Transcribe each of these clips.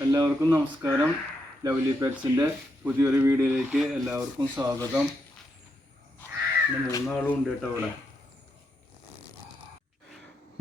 എല്ലാവർക്കും നമസ്കാരം. ലവ്ലി പെറ്റ്സിന്റെ പുതിയൊരു വീഡിയോയിലേക്ക് എല്ലാവർക്കും സ്വാഗതം. മൂന്നാളും ഉണ്ട് കേട്ടോ ഇവിടെ.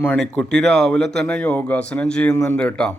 മണിക്കുട്ടി രാവിലെ തന്നെ യോഗാസനം ചെയ്യുന്നുണ്ട് കേട്ടോ.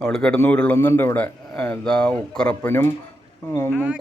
അവൾ കിടന്ന് ഉരുളുന്നുണ്ട് ഇവിടെ. എന്താ ഉക്കറപ്പനും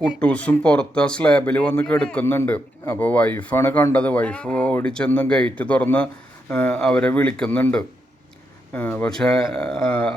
കുട്ടൂസും പുറത്ത് ആ സ്ലാബിൽ വന്ന് കിടക്കുന്നുണ്ട്. അപ്പോൾ വൈഫാണ് കണ്ടത്. വൈഫ് ഓടി ചെന്ന് ഗേറ്റ് തുറന്ന് അവരെ വിളിക്കുന്നുണ്ട്. പക്ഷേ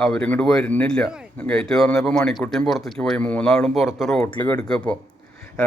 അവരിങ്ങോട്ട് വരുന്നില്ല. ഗേറ്റ് തുറന്നപ്പോൾ മണിക്കുട്ടിയും പുറത്തേക്ക് പോയി. മൂന്നാളും പുറത്ത് റോട്ടിൽ കിടക്കുക ഇപ്പോൾ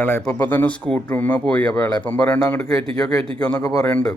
ഇളയപ്പം ഇപ്പം തന്നെ സ്കൂട്ടറുമ്മ പോയി. അപ്പോൾ ഇളയപ്പം പറയണ്ട അങ്ങോട്ട് കയറ്റിക്കോ കയറ്റിക്കോ എന്നൊക്കെ പറയുന്നുണ്ട്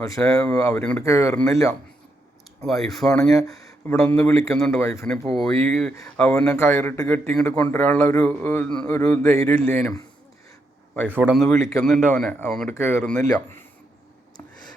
പക്ഷേ അവരിങ്ങോട്ട് കയറുന്നില്ല വൈഫാണെങ്കിൽ ഇവിടെ നിന്ന് വിളിക്കുന്നുണ്ട്. വൈഫിന് പോയി അവനെ കയറിട്ട് കെട്ടി ഇങ്ങോട്ട് കൊണ്ടുവരാനുള്ള ഒരു ഒരു ധൈര്യം ഇല്ലേനും. വൈഫ് ഇവിടെ നിന്ന് വിളിക്കുന്നുണ്ട് അവനെ. അവൻ ഇങ്ങോട്ട് കയറുന്നില്ല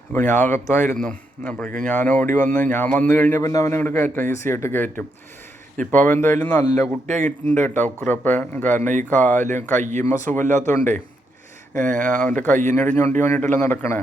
അപ്പോൾ ഞാൻ അകത്തായിരുന്നു. അപ്പോഴേക്കും ഞാൻ ഓടി വന്ന് ഞാൻ വന്നു കഴിഞ്ഞാൽ പിന്നെ അവനെ അങ്ങോട്ട് കയറ്റാം. ഈസി ആയിട്ട് കയറ്റും. ഇപ്പോൾ അവൻ എന്തായാലും നല്ല കുട്ടിയായിട്ടുണ്ട് കേട്ടോ ഉക്രപ്പ കാരണം ഈ കാൽ കയ്യുമ്മ സുഖമില്ലാത്തതുകൊണ്ടേ അവന്റെ കയ്യിനൊരു ഞൊണ്ടി വേണ്ടിയിട്ടല്ല നടക്കണേ.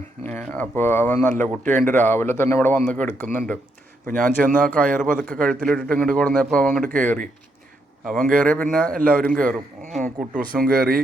അപ്പോൾ അവൻ നല്ല കുട്ടിയായിട്ട് രാവിലെ തന്നെ ഇവിടെ വന്ന് കിടക്കുന്നുണ്ട്. അപ്പോൾ ഞാൻ ചെന്ന് ആ കയർ പതുക്കെ കഴുത്തിലിട്ടിട്ട് ഇങ്ങോട്ട് കൊടുന്നപ്പോൾ അവൻ അങ്ങോട്ട് കയറി. അവൻ കയറിയ പിന്നെ എല്ലാവരും കയറും. കുട്ടൂസും കയറി.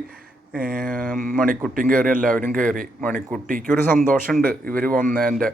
മണിക്കുട്ടിയും കയറി എല്ലാവരും കയറി മണിക്കുട്ടിക്ക് ഒരു സന്തോഷമുണ്ട് ഇവർ വന്നതിന്റെ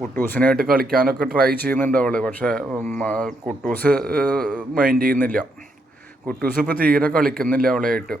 കുട്ടൂസിനായിട്ട് കളിക്കാനൊക്കെ ട്രൈ ചെയ്യുന്നുണ്ട് അവൾ പക്ഷേ കുട്ടൂസ് മൈൻഡ് ചെയ്യുന്നില്ല. കുട്ടൂസ് ഇപ്പോൾ തീരെ കളിക്കുന്നില്ല അവളായിട്ട്.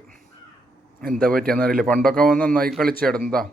എന്താ പറ്റിയെന്ന് അറിയില്ല. പണ്ടൊക്കെ അവൻ നന്നായി കളിച്ചിടന്താ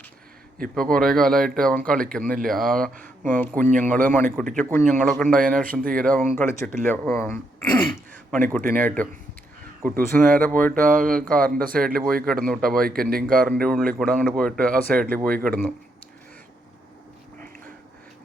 ഇപ്പോൾ കുറേ കാലമായിട്ട് അവൻ കളിക്കുന്നില്ല. ആ കുഞ്ഞുങ്ങൾ മണിക്കുട്ടിക്ക് കുഞ്ഞുങ്ങളൊക്കെ ഉണ്ടായതിനു ശേഷം തീരെ അവൻ കളിച്ചിട്ടില്ല മണിക്കുട്ടീനായിട്ട് കുട്ടൂസ് നേരെ പോയിട്ട് ആ കാറിന്റെ സൈഡിൽ പോയി കിടന്നു കേട്ടോ ബൈക്കിന്റെയും കാറിന്റെ ഉള്ളിൽ കൂടെ അങ്ങോട്ട് പോയിട്ട് ആ സൈഡിൽ പോയി കിടന്നു.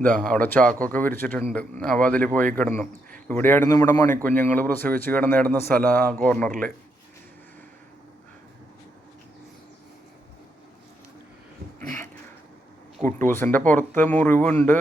ഇതാ അവിടെ ചാക്കൊക്കെ വിരിച്ചിട്ടുണ്ട്. അവ അതിൽ പോയി കിടന്നു. ഇവിടെയായിരുന്നു ഇവിടെ മണിക്കുഞ്ഞുങ്ങൾ പ്രസവിച്ച് കിടന്നിടുന്ന സ്ഥലം ആ കോർണറിൽ കുട്ടൂസിന്റെ പുറത്ത് മുറിവുണ്ട്.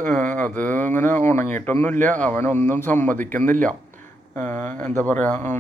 അത് ഇങ്ങനെ ഉണങ്ങിയിട്ടൊന്നുമില്ല. അവനൊന്നും സമ്മതിക്കുന്നില്ല. എന്താ പറയുക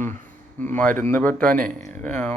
മരുന്ന് പറ്റാനേ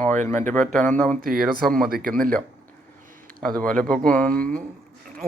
ഓയിൽമെന്റ് പറ്റാനൊന്നും അവൻ തീരെ സമ്മതിക്കുന്നില്ല. അതുപോലെ ഇപ്പോൾ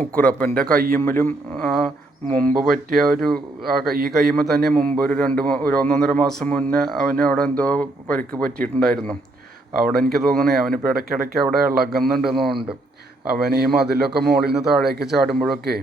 ഉക്കുറപ്പന്റെ കയ്യുമ്മലും മുമ്പ് പറ്റിയ ഒരു ആ ഈ കയ്യുമ്മ തന്നെ മുമ്പ് ഒരു രണ്ട് ഒരു ഒന്നൊന്നര മാസം മുന്നേ അവന് അവിടെ എന്തോ പരിക്ക് പറ്റിയിട്ടുണ്ടായിരുന്നു. അവിടെ എനിക്ക് തോന്നണേ അവനിപ്പോൾ ഇടയ്ക്കിടയ്ക്ക് അവിടെ ഇളകുന്നുണ്ട് എന്നുണ്ട് അവൻ ഈ മതിലൊക്കെ മുകളിൽ നിന്ന് താഴേക്ക് ചാടുമ്പോഴൊക്കെ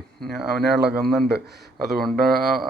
അവനെ ഇളകുന്നുണ്ട്. അതുകൊണ്ട്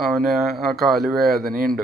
അവന് ആ കാൽ വേദനയുണ്ട്.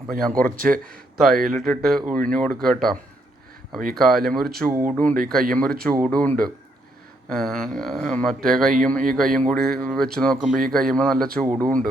അപ്പോൾ ഞാൻ കുറച്ച് തൈലിട്ടിട്ട് ഉഴിഞ്ഞു കൊടുക്കുക കേട്ടോ. അപ്പോൾ ഈ കാലും ഒരു ചൂടും ഉണ്ട് ഈ കയ്യും ഒരു ചൂടും ഉണ്ട് മറ്റേ കൈയും ഈ കൈയും കൂടി വെച്ച് നോക്കുമ്പോൾ ഈ കയ്യുമ്പോൾ നല്ല ചൂടും ഉണ്ട്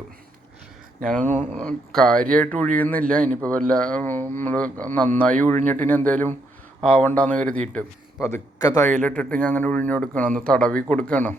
ഞാൻ കാര്യമായിട്ട് ഒഴിയുന്നില്ല ഇനിയിപ്പോൾ വല്ല നമ്മൾ നന്നായി ഒഴിഞ്ഞിട്ട് ഇനി എന്തേലും ആവണ്ടെന്ന് കരുതിയിട്ട് പതുക്കെ തൈലിട്ടിട്ട് ഞാൻ അങ്ങനെ ഉഴിഞ്ഞു കൊടുക്കണം. ഒന്ന് തടവി കൊടുക്കണം.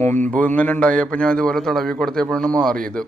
മുൻപ് ഇങ്ങനെ ഉണ്ടായപ്പോൾ ഞാൻ ഇതുപോലെ തടവി കൊടുത്തപ്പോഴാണ് മാറിയത്.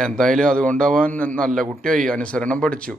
എന്തായാലും അതുകൊണ്ട് അവൻ നല്ല കുട്ടിയായി. അനുസരണം പഠിച്ചു.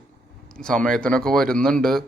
സമയത്തിനൊക്കെ വരുന്നുണ്ട്.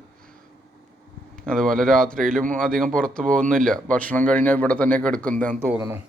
അതുപോലെ രാത്രിയിലും അധികം പുറത്തു പോകുന്നില്ല. ഭക്ഷണം കഴിഞ്ഞാൽ ഇവിടെ തന്നെ കിടക്കുന്നതെന്ന് തോന്നുന്നു.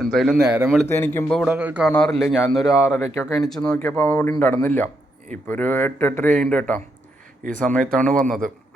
എന്തായാലും നേരം വെളുത്ത് എനിക്കുമ്പോൾ ഇവിടെ കാണാറില്ല. ഞാനൊരു ആറരയ്ക്കൊക്കെ എനിച്ച് നോക്കിയപ്പോൾ അവിടെ ഉണ്ടായിരുന്നില്ല. ഇപ്പോൾ ഒരു എട്ട് എട്ടര കഴിഞ്ഞിട്ട് കേട്ടോ. ഈ സമയത്താണ് വന്നത്.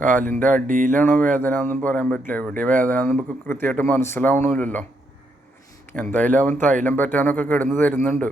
കാലിന്റെ അടിയിലാണോ വേദന എന്നും പറയാൻ പറ്റില്ല. എവിടെ വേദന നമുക്ക് കൃത്യമായിട്ട് മനസ്സിലാവണമില്ലല്ലോ. എന്തായാലും അവൻ തൈലം പറ്റാനൊക്കെ കിടന്ന് തരുന്നുണ്ട്.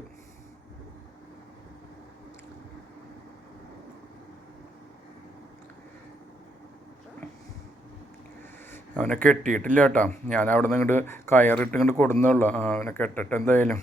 അവനെ കെട്ടിയിട്ടില്ല കേട്ടാ. ഞാൻ അവിടെ നിന്ന് ഇങ്ങോട്ട് കയറിട്ട് ഇങ്ങോട്ട് കൊടുന്നുള്ളൂ അവനെ കെട്ടട്ടെ എന്തായാലും.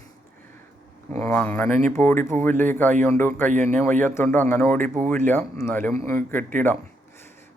അങ്ങനെ ഇനിയിപ്പോൾ ഓടിപ്പോവില്ല. ഈ കൈ കൊണ്ട് കൈ തന്നെ വയ്യാത്തതുകൊണ്ട് അങ്ങനെ ഓടിപ്പോവില്ല. എന്നാലും കെട്ടിയിടാം.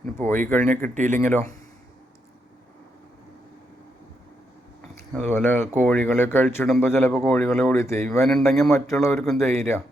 ഇനി പോയി കഴിഞ്ഞാൽ കിട്ടിയില്ലെങ്കിലോ? അതുപോലെ കോഴികളെ കഴിച്ചിടുമ്പോൾ ചിലപ്പോൾ കോഴികളെ ഓടിത്തേ ഇവനുണ്ടെങ്കിൽ മറ്റുള്ളവർക്കും ധൈര്യം.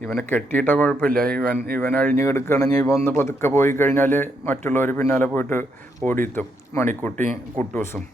ഇവനെ കെട്ടിയിട്ട കുഴപ്പമില്ല. ഇവൻ ഇവൻ അഴിഞ്ഞു കിടക്കുകയാണെങ്കിൽ ഇവ ഒന്ന് പതുക്കെ പോയി കഴിഞ്ഞാൽ മറ്റുള്ളവർ പിന്നാലെ പോയിട്ട് ഓടിയെത്തും. മണിക്കുട്ടി കുട്ടൂസും.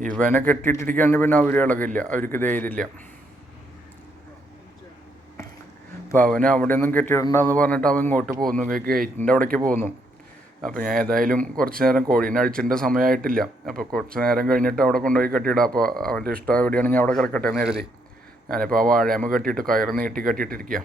ഇവനെ കെട്ടിയിട്ടിരിക്കുകയാണെങ്കിൽ പിന്നെ അവർ ഇളകില്ല. അവർക്ക് ധൈര്യമില്ല. അപ്പോൾ അവനെ അവിടെ നിന്നും കെട്ടിയിടണ്ടെന്ന് പറഞ്ഞിട്ട് അവൻ ഇങ്ങോട്ട് പോന്നു ഗേറ്റിന്റെ അവിടേക്ക് പോന്നു അപ്പോൾ ഞാൻ ഏതായാലും കുറച്ച് നേരം കോഴീനെ അഴിച്ചിന്റെ സമയമായിട്ടില്ല അപ്പോൾ കുറച്ച് നേരം കഴിഞ്ഞിട്ട് അവിടെ കൊണ്ടുപോയി കെട്ടിയിടാം. അപ്പോൾ അവന്റെ ഇഷ്ടം എവിടെയാണ് ഞാൻ അവിടെ കിടക്കട്ടെ എന്ന് കരുതി. ഞാനിപ്പോൾ ആ വാഴയമ്മ കെട്ടിയിട്ട് കയറ് നീട്ടി കെട്ടിയിട്ടിരിക്കുക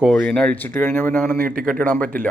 കോഴീനെ അഴിച്ചിട്ട് കഴിഞ്ഞാൽ പിന്നെ അങ്ങനെ നീട്ടി കെട്ടിയിടാൻ പറ്റില്ല.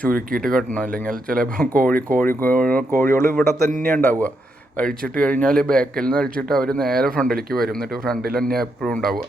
ചുരുക്കിയിട്ട് കെട്ടണം. അല്ലെങ്കിൽ ചിലപ്പോൾ കോഴി കോഴി കോഴികൾ ഇവിടെ തന്നെ ഉണ്ടാവുക. അഴിച്ചിട്ട് കഴിഞ്ഞാൽ ബാക്കിൽ നിന്ന് അഴിച്ചിട്ട് അവർ നേരെ ഫ്രണ്ടിലേക്ക് വരും. എന്നിട്ട് ഫ്രണ്ടിൽ തന്നെ എപ്പോഴും ഉണ്ടാവുക.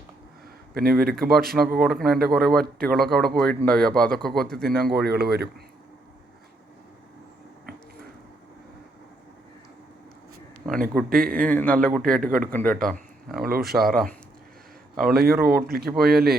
പിന്നെ ഇവർക്ക് ഭക്ഷണമൊക്കെ കൊടുക്കണതിന്റെ കുറേ വറ്റുകളൊക്കെ അവിടെ പോയിട്ടുണ്ടാവും അപ്പോൾ അതൊക്കെ കൊത്തി തിന്നാൻ കോഴികൾ വരും. മണിക്കുട്ടി നല്ല കുട്ടിയായിട്ട് കിടക്കുന്നുണ്ട് കേട്ടോ. അവൾ ഉഷാറാ. അവൾ ഈ റോട്ടിലേക്ക് പോയാലേ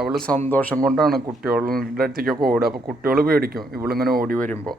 അവൾ സന്തോഷം കൊണ്ടാണ് കുട്ടികളുടെ അടുത്തേക്കൊക്കെ ഓടുക. അപ്പോൾ കുട്ടികൾ പേടിക്കും. ഇവളിങ്ങനെ ഓടി വരുമ്പോൾ.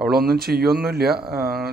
അവളൊന്നും ചെയ്യൊന്നുമില്ല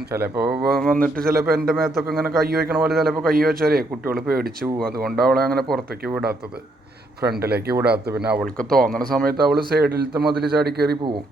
ചിലപ്പോൾ വന്നിട്ട് ചിലപ്പോൾ എന്റെ മേത്തൊക്കെ ഇങ്ങനെ കൈ വയ്ക്കണ പോലെ ചിലപ്പോൾ കൈ വെച്ചാലേ കുട്ടികൾ പേടിച്ച് പോകും അതുകൊണ്ട് അവളെ അങ്ങനെ പുറത്തേക്ക് വിടാത്തത്. ഫ്രണ്ടിലേക്ക് വിടാത്തത്. പിന്നെ അവൾക്ക് തോന്നണ സമയത്ത് അവൾ സൈഡിലത്തെ മതിൽ ചാടി കയറി പോവും.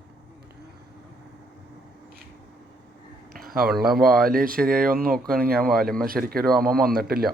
അവളുടെ വാൽ ശരിയായി ഒന്ന് നോക്കുകയാണെങ്കിൽ ഞാൻ വാലുമ്മ ശരിക്കൊരു അമ്മ വന്നിട്ടില്ല.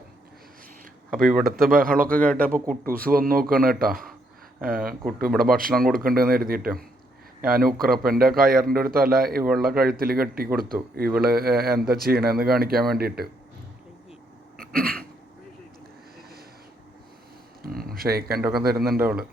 അപ്പോൾ ഇവിടുത്തെ ബഹളമൊക്കെ കേട്ടപ്പോൾ കുട്ടൂസ് വന്ന് നോക്കുകയാണ് കേട്ടോ. കുട്ടു ഇവിടെ ഭക്ഷണം കൊടുക്കേണ്ടതെന്ന് എഴുതിയിട്ട് ഞാൻ ഉക്രപ്പന്റെ കയറിന്റെ ഒരു തല ഇവളുടെ കഴുത്തിൽ കെട്ടി കൊടുത്തു. ഇവൾ എന്താ ചെയ്യണമെന്ന് കാണിക്കാൻ വേണ്ടിയിട്ട്. ഷെയ്ക്കന്റെ ഒക്കെ തരുന്നുണ്ട് അവൾ.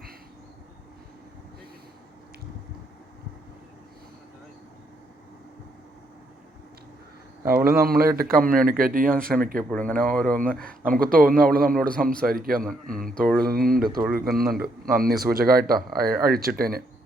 അവൾ നമ്മളായിട്ട് കമ്മ്യൂണിക്കേറ്റ് ചെയ്യാൻ ശ്രമിക്കപ്പെടും. ഇങ്ങനെ ഓരോന്ന് നമുക്ക് തോന്നുന്നു അവൾ നമ്മളോട് സംസാരിക്കാന്ന് തൊഴുന്നുണ്ട് തൊഴുകുന്നുണ്ട് നന്ദി സൂചകമായിട്ടാ അഴിച്ചിട്ടേന്.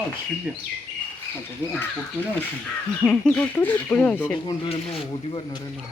ആവശ്യമില്ല മറ്റേത് കുട്ടൂര് ആവശ്യമില്ല കൊണ്ടുവരുമ്പോൾ ഓതി പറഞ്ഞവരല്ലേ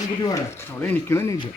കുട്ടി പാടാ അവളെ എനിക്കണില്ല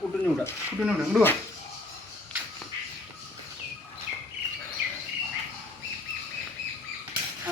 കുട്ടിനൂടാ. കുട്ടിനൂടാ. ഇങ്ങോട്ട് വാ.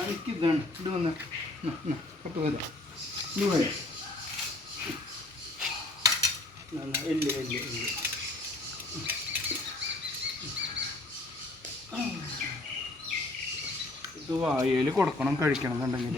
എനിക്കിതാണ് ഇത് വന്ന. പത്ത് പോയതാ. ഇത് പോയ എല്ല് എല്ല് എല്ല് ഇത് വായയിൽ കൊടുക്കണം കഴിക്കണം എന്നുണ്ടെങ്കിൽ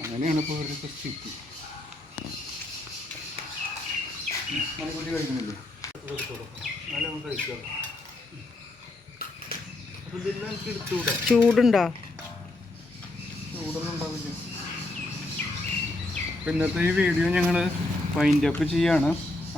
അങ്ങനെയാണ് ഇപ്പോൾ ഇവരുടെ സ്ഥിതി മണിക്കൂട്ടി കഴിക്കുന്നില്ലേ? നല്ല കഴിക്കാം ചൂടുണ്ടോ? ചൂടൊന്നും ഉണ്ടാവില്ല. ഇന്നത്തെ ഈ വീഡിയോ ഞങ്ങൾ വൈൻഡപ്പ് ചെയ്യാണ്.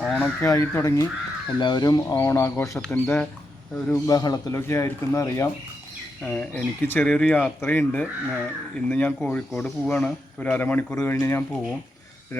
ഓണമൊക്കെ ആയി തുടങ്ങി. എല്ലാവരും ഓണാഘോഷത്തിന്റെ ഒരു ബഹളത്തിലൊക്കെ ആയിരിക്കും അറിയാം. എനിക്ക് ചെറിയൊരു യാത്രയുണ്ട്. ഇന്ന് ഞാൻ കോഴിക്കോട് പോവുകയാണ് ഒരു അരമണിക്കൂർ കഴിഞ്ഞ് ഞാൻ പോവും.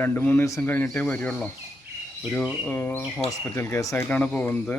രണ്ട് മൂന്ന് ദിവസം കഴിഞ്ഞിട്ടേ വരുള്ളൂ. ഒരു ഹോസ്പിറ്റൽ കേസായിട്ടാണ് പോകുന്നത്.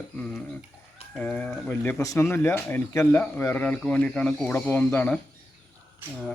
വലിയ പ്രശ്നമൊന്നുമില്ല. എനിക്കല്ല. വേറൊരാൾക്ക് വേണ്ടിയിട്ടാണ് കൂടെ പോകുന്നതാണ്.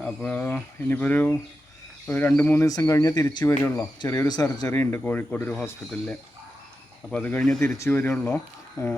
അപ്പോൾ ഇനിയിപ്പോൾ ഒരു രണ്ട് മൂന്ന് ദിവസം കഴിഞ്ഞേ തിരിച്ചു വരുള്ളൂ. ചെറിയൊരു സർജറി ഉണ്ട് കോഴിക്കോട് ഒരു ഹോസ്പിറ്റലിൽ അപ്പോൾ അത് കഴിഞ്ഞ് തിരിച്ചു വരുള്ളൂ.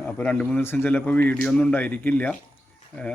അപ്പോൾ രണ്ട് മൂന്ന് ദിവസം ചിലപ്പോൾ വീഡിയോ ഒന്നും ഉണ്ടായിരിക്കില്ല.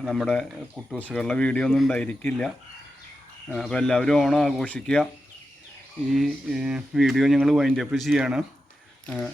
നമ്മുടെ കുട്ടൂസുകളുടെ വീഡിയോ ഒന്നും ഉണ്ടായിരിക്കില്ല. അപ്പോൾ എല്ലാവരും ഓണം ആഘോഷിക്കുക. ഈ വീഡിയോ ഞങ്ങൾ വൈൻഡ് അപ്പ് ചെയ്യാണ്.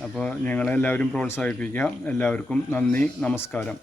അപ്പോൾ ഞങ്ങളെല്ലാവരും പ്രോത്സാഹിപ്പിക്കുക. എല്ലാവർക്കും നന്ദി നമസ്കാരം.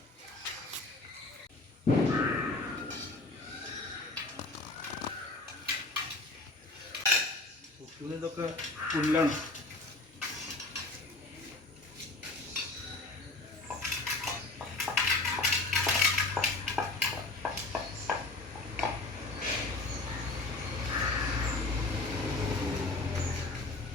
ഇതൊക്കെ പുല്ലാണ്.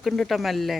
നോക്കുന്നുണ്ട് കേട്ടോ മെല്ലെ.